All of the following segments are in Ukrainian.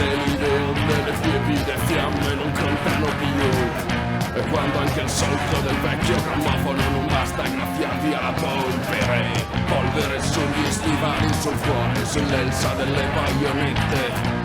volte le gelide onde, le tiepide fiamme non contano più. E quando anche il solco del vecchio grammofono non basta graffiarvi alla polvere. Polvere sugli stivali, sul cuore, sull'elsa delle baionette.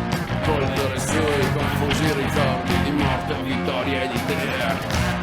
Polvere sui confusi ricordi di morte, vittoria ed idea. tutto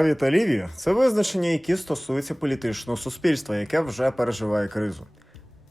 Праві та ліві це визначення, які стосуються політичного суспільства, яке вже переживає кризу.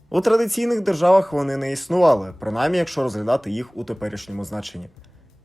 У традиційних державах вони не існували, принаймні якщо розглядати їх у теперішньому значенні.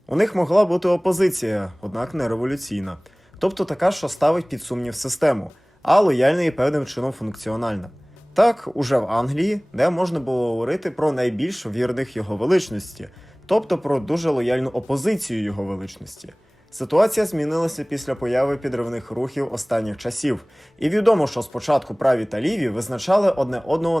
У них могла бути опозиція, однак не революційна, тобто така, що ставить під сумнів систему, а лояльна і певним чином функціональна. Так, уже в Англії, де можна було говорити про найбільш вірних його величності, тобто про дуже лояльну опозицію його величності. Ситуація змінилася після появи підривних рухів останніх часів, і відомо, що спочатку праві та ліві визначали одне одного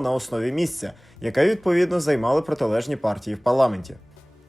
на основі місця, яке відповідно займали протилежні партії в парламенті.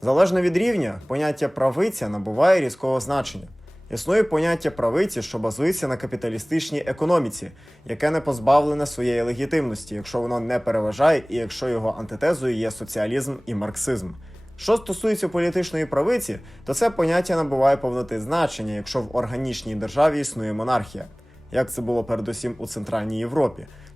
Залежно від рівня, поняття правиця набуває різкого значення. Існує поняття правиці, що базується на капіталістичній економіці, яке не позбавлене своєї легітимності, якщо воно не переважає і якщо його антитезою є соціалізм і марксизм. Що стосується політичної правиці, то це поняття набуває повноти значення, якщо в органічній державі існує монархія, як це було передусім у Центральній Європі,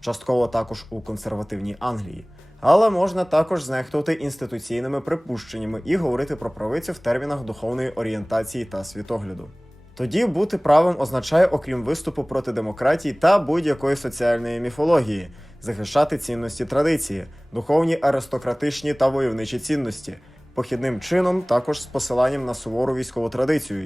частково також у консервативній Англії. Але можна також знехтувати інституційними припущеннями і говорити про правицю в термінах духовної орієнтації та світогляду. Тоді бути правим означає, окрім виступу проти демократії та будь-якої соціальної міфології, захищати цінності традиції, духовні аристократичні та войовничі цінності, похідним чином також з посиланням на сувору військову традицію,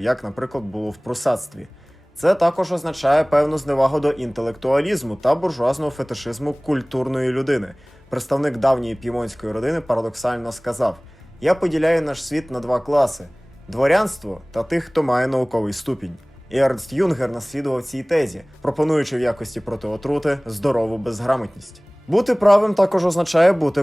як, наприклад, було в прусацтві. Це також означає певну зневагу до інтелектуалізму та буржуазного фетишизму культурної людини. Представник давньої п'ємонської родини парадоксально сказав: Я поділяю наш світ на два класи: дворянство та тих, хто має науковий ступінь. І Ернст Юнгер наслідував цій тезі, пропонуючи в якості протиотрути здорову безграмотність. Бути правим також означає бути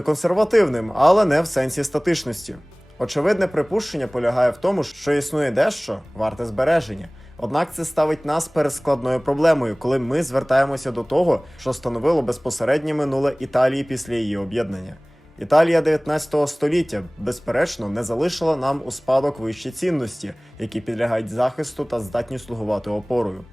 консервативним, але не в сенсі статичності. Очевидне припущення полягає в тому, що існує дещо варте збереження. Однак це ставить нас перед складною проблемою, коли ми звертаємося до того, що становило безпосереднє минуле Італії після її об'єднання. Італія 19 століття, безперечно, не залишила нам у спадок вищі цінності, які підлягають захисту та здатні слугувати опорою.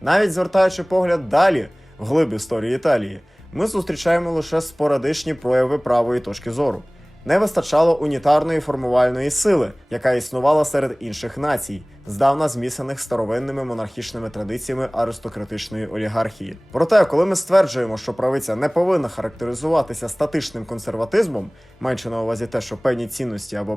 Навіть звертаючи погляд далі, вглиб історії Італії, ми зустрічаємо лише спорадичні прояви правої точки зору. Не вистачало унітарної формувальної сили, яка існувала серед інших націй, здавна змісаних старовинними монархічними традиціями аристократичної олігархії. Проте, коли ми стверджуємо, що правиця не повинна характеризуватися статичним консерватизмом, маючи на увазі те, що певні цінності або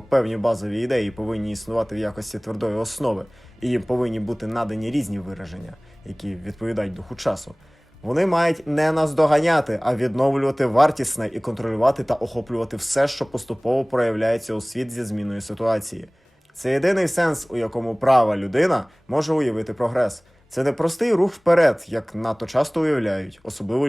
певні базові ідеї повинні існувати в якості твердої основи, і їм повинні бути надані різні вираження, які відповідають духу часу. Вони мають не наздоганяти, а відновлювати вартісне і контролювати та охоплювати все, що поступово проявляється у світ зі зміною ситуації. Це єдиний сенс, у якому права людина може уявити прогрес. Це не простий рух вперед, як надто часто уявляють, особливо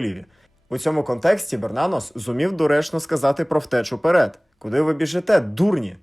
ліві. У цьому контексті Бернанос зумів доречно сказати про втечу перед. Куди ви біжите, дурні?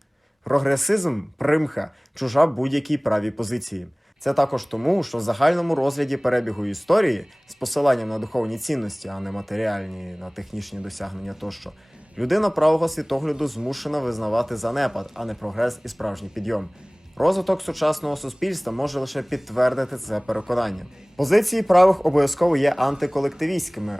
Прогресизм примха, чужа будь-якій правій позиції. Це також тому, що в загальному розгляді перебігу історії з посиланням на духовні цінності, а не матеріальні, на технічні досягнення тощо, людина правого світогляду змушена визнавати занепад, а не прогрес і справжній підйом. Розвиток сучасного суспільства може лише підтвердити це переконання. Позиції правих обов'язково є антиколективістськими,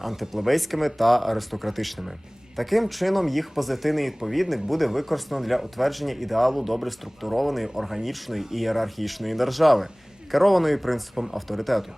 антиплебейськими та аристократичними. Таким чином, їх позитивний відповідник буде використано для утвердження ідеалу добре структурованої, органічної і ієрархічної держави, керованої принципом авторитету.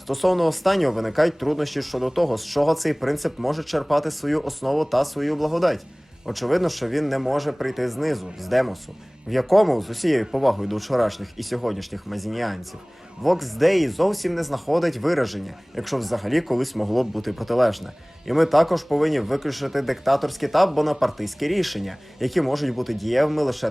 Стосовно останнього виникають труднощі щодо того, з чого цей принцип може черпати свою основу та свою благодать. Очевидно, що він не може прийти знизу, з демосу, в якому, з усією повагою до вчорашніх і сьогоднішніх мазініанців, Вокс Деї зовсім не знаходить вираження, якщо взагалі колись могло б бути протилежне. І ми також повинні виключити диктаторські та бонапартистські рішення, які можуть бути дієвими лише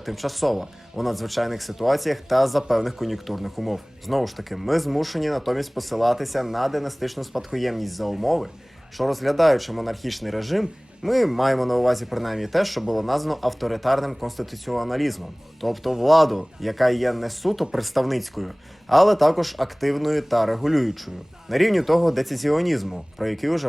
тимчасово у надзвичайних ситуаціях та за певних кон'юнктурних умов. Знову ж таки, ми змушені натомість посилатися на династичну спадкоємність за умови, що розглядаючи монархічний режим, ми маємо на увазі принаймні те, що було названо авторитарним конституціоналізмом, тобто владу, яка є не суто представницькою, але також активною та регулюючою, на рівні того децизіонізму, про який вже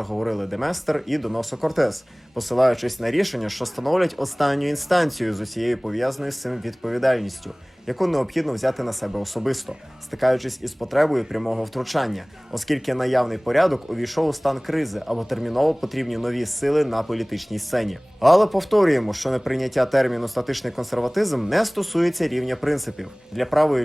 говорили Деместер і Доносо Кортес, посилаючись на рішення, що становлять останню інстанцію з усією пов'язаною з цим відповідальністю, яку необхідно взяти на себе особисто, стикаючись із потребою прямого втручання, оскільки наявний порядок увійшов у стан кризи або терміново потрібні нові сили на політичній сцені. Але повторюємо, що неприйняття терміну статичний консерватизм не стосується рівня принципів. Для правої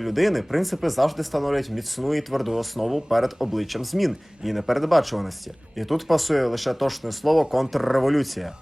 людини принципи завжди становлять міцну і тверду основу перед обличчям змін і непередбачуваності. І тут пасує лише точне слово контрреволюція.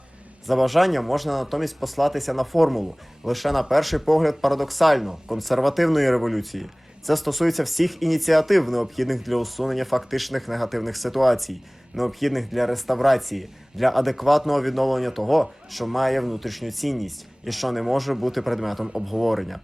За бажанням можна натомість послатися на формулу лише на перший погляд парадоксально консервативної революції. Це стосується всіх ініціатив, необхідних для усунення фактичних негативних ситуацій, необхідних для реставрації, для адекватного відновлення того, що має внутрішню цінність і що не може бути предметом обговорення.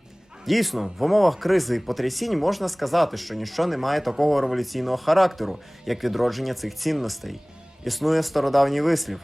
Дійсно, в умовах кризи і потрясінь можна сказати, що ніщо не має такого революційного характеру, як відродження цих цінностей. Існує стародавній вислів: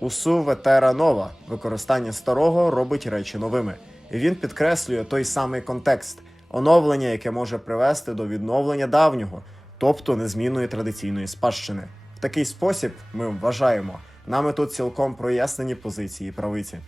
Усу ветера нова, використання старого робить речі новими. І він підкреслює той самий контекст, оновлення, яке може привести до відновлення давнього, тобто незмінної традиційної спадщини. В такий спосіб ми вважаємо, нами тут цілком прояснені позиції правиці.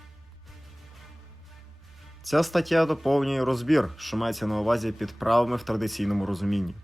Ця стаття доповнює розбір, що мається на увазі під правами в традиційному розумінні.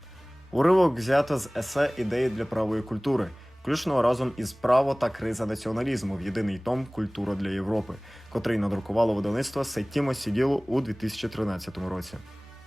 Уривок взято з есе ідеї для правої культури, включно разом із право та криза націоналізму в єдиний том Культура для Європи, котрий надрукувало видавництво Сеттімо Сіділо у 2013 році.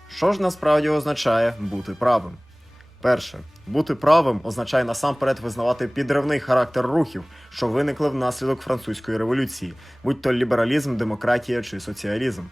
Що ж насправді означає бути правим? Перше, бути правим означає насамперед визнавати підривний характер рухів, що виникли внаслідок французької революції, будь то лібералізм, демократія чи соціалізм.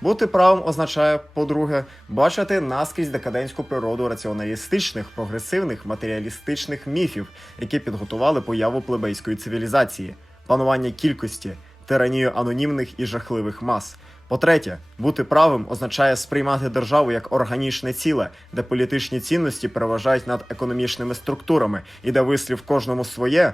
Бути правим означає, по-друге, бачити наскрізь декадентську природу раціоналістичних, прогресивних, матеріалістичних міфів, які підготували появу плебейської цивілізації, панування кількості, тиранію анонімних і жахливих мас. По-третє, бути правим означає сприймати державу як органічне ціле, де політичні цінності переважають над економічними структурами, і де вислів кожному своє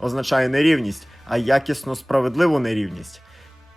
означає не рівність, а якісно справедливу нерівність.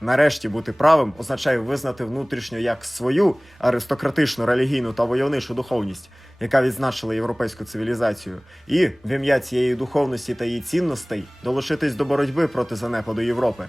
Нарешті бути правим означає визнати внутрішньо як свою аристократичну, релігійну та войовничу духовність, яка відзначила європейську цивілізацію, і в ім'я цієї духовності та її цінностей долучитись до боротьби проти занепаду Європи.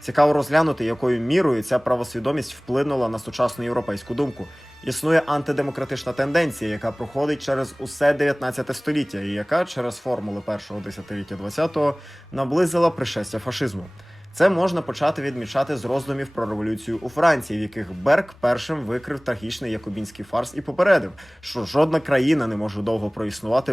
Цікаво розглянути, якою мірою ця правосвідомість вплинула на сучасну європейську думку. Існує антидемократична тенденція, яка проходить через усе 19 століття, і яка через формули першого десятиліття 20-го наблизила пришестя фашизму. Це можна почати відмічати з роздумів про революцію у Франції, в яких Берк першим викрив трагічний якобінський фарс і попередив, що жодна країна не може довго проіснувати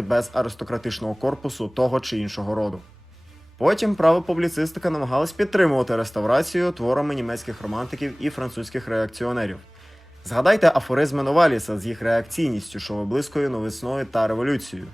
без аристократичного корпусу того чи іншого роду. Потім правопубліцистика намагалась підтримувати реставрацію творами німецьких романтиків і французьких реакціонерів. Згадайте афоризми Новаліса з їх реакційністю, що виблискує новисною та революцією.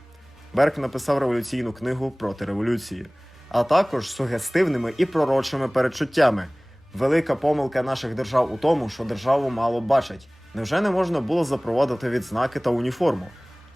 Берк написав революційну книгу проти революції, а також сугестивними і пророчими передчуттями. Велика помилка наших держав у тому, що державу мало бачать. Невже не можна було запровадити відзнаки та уніформу?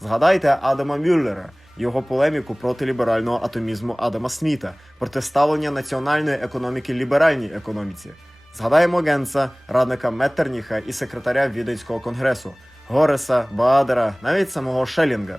Згадайте Адама Мюллера, його полеміку проти ліберального атомізму Адама Сміта, протиставлення національної економіки ліберальній економіці. Згадаємо Генца, радника Меттерніха і секретаря Віденського конгресу, Гореса, Баадера, навіть самого Шелінга.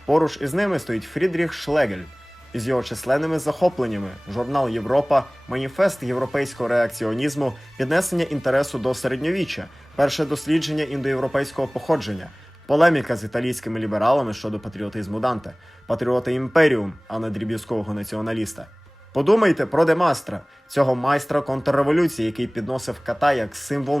Поруч із ними стоїть Фрідріх Шлегель. Із його численними захопленнями журнал Європа, маніфест європейського реакціонізму, піднесення інтересу до середньовіччя, перше дослідження індоєвропейського походження, полеміка з італійськими лібералами щодо патріотизму Данте, патріоти імперіум, а не дріб'язкового націоналіста. Подумайте про Демастра, цього майстра контрреволюції, який підносив ката як символ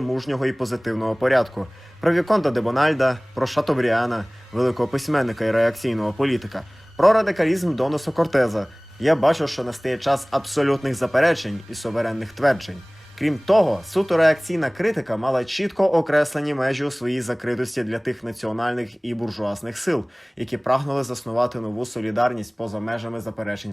мужнього і позитивного порядку, про Віконта де Бональда, про Шатобріана, великого письменника і реакційного політика, про радикалізм Доносу Кортеза. Я бачу, що настає час абсолютних заперечень і суверенних тверджень. Крім того, суто реакційна критика мала чітко окреслені межі у своїй закритості для тих національних і буржуазних сил, які прагнули заснувати нову солідарність поза межами заперечень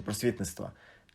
просвітництва.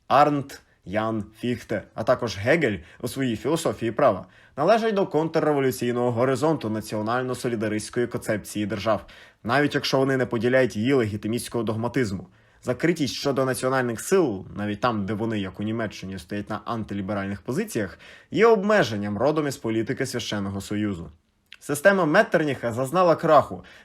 Арнт, Ян, Фіхте, а також Гегель у своїй філософії права належать до контрреволюційного горизонту національно-солідаристської концепції держав, навіть якщо вони не поділяють її легітимістського догматизму. Закритість щодо національних сил, навіть там, де вони, як у Німеччині, стоять на антиліберальних позиціях, є обмеженням родом із політики священного союзу. Система Меттерніха зазнала краху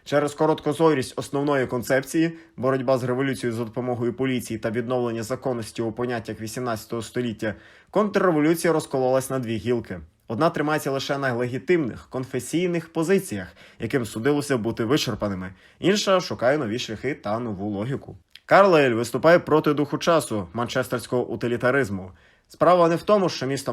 через короткозорість основної концепції, боротьба з революцією за допомогою поліції та відновлення законності у поняттях 18 століття. Контрреволюція розкололась на дві гілки. Одна тримається лише на легітимних конфесійних позиціях, яким судилося бути вичерпаними. Інша шукає нові шляхи та нову логіку. Карлейль виступає проти духу часу манчестерського утилітаризму. Справа не в тому, що місто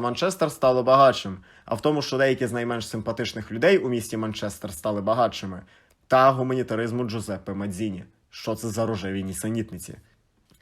Манчестер стало багатшим, а в тому, що деякі з найменш симпатичних людей у місті Манчестер стали багатшими, та гуманітаризму Джузеппе Мадзіні. Що це за рожеві нісенітниці?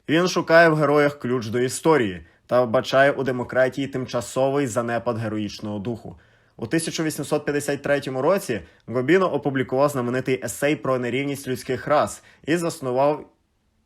Він шукає в героях ключ до історії та вбачає у демократії тимчасовий занепад героїчного духу. У 1853 році Гобіно опублікував знаменитий есей про нерівність людських рас і заснував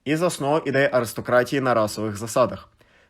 і заснував ідеї аристократії на расових засадах.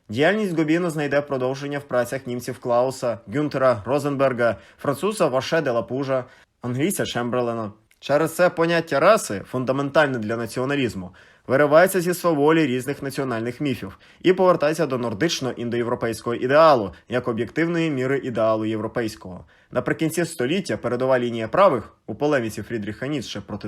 Діяльність Гобіно знайде продовження в працях німців Клауса, Гюнтера, Розенберга, француза Ваше де Лапужа, англійця Чемберлена. Через це поняття раси, фундаментальне для націоналізму, виривається зі сваволі різних національних міфів і повертається до нордично-індоєвропейського ідеалу як об'єктивної міри ідеалу європейського. Наприкінці століття передова лінія правих у полеміці Фрідріха Ніцше проти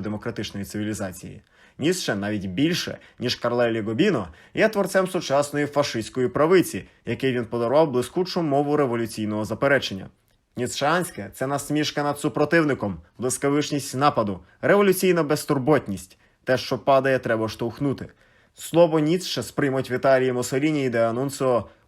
демократичної цивілізації. Ніцше навіть більше, ніж Карлелі Гобіно, є творцем сучасної фашистської правиці, який він подарував блискучу мову революційного заперечення. Ніцшеанське це насмішка над супротивником, блискавичність нападу, революційна безтурботність. Те, що падає, треба штовхнути. Слово Ніцше сприймуть в Італії Муссоліні і Де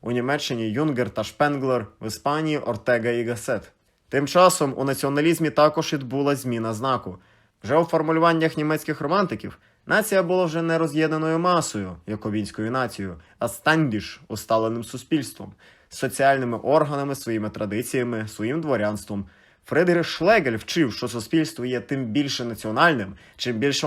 у Німеччині Юнгер та Шпенглер, в Іспанії Ортега і Гасет. Тим часом у націоналізмі також відбула зміна знаку. Вже у формулюваннях німецьких романтиків нація була вже не роз'єднаною масою, яковінською нацією, а стандіш усталеним суспільством, соціальними органами, своїми традиціями, своїм дворянством. Фредерік Шлегель вчив, що суспільство є тим більше національним, чим більше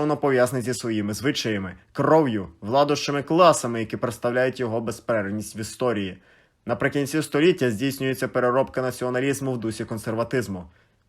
воно пов'язане зі своїми звичаями, кров'ю, владощими класами, які представляють його безперервність в історії. Наприкінці століття здійснюється переробка націоналізму в дусі консерватизму.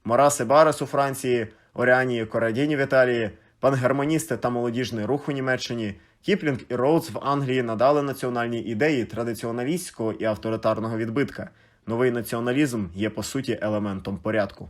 Морас і Барес у Франції, Оріані і Корадіні в Італії, пангерманісти та молодіжний рух у Німеччині, Кіплінг і Роудс в Англії надали національні ідеї традиціоналістського і авторитарного відбитка. Новий націоналізм є по суті елементом порядку.